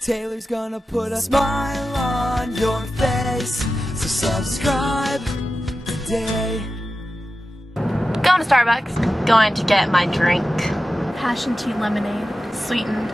Taylor's gonna put a smile on your face. So subscribe today. Going to Starbucks. Going to get my drink. Passion tea lemonade. Sweetened.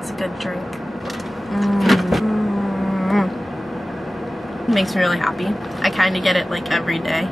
It's a good drink. It makes me really happy. I kind of get it like every day.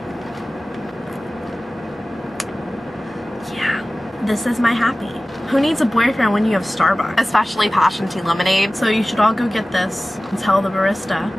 Yeah, this is my happy. Who needs a boyfriend when you have Starbucks? Especially passion tea lemonade. So you should all go get this and tell the barista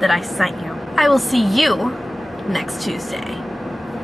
that I sent you. I will see you next Tuesday.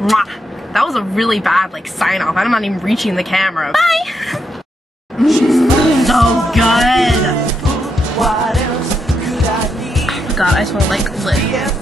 Mwah. That was a really bad like sign off. I'm not even reaching the camera. Bye. so good. What else could I need? God, I just want to like live.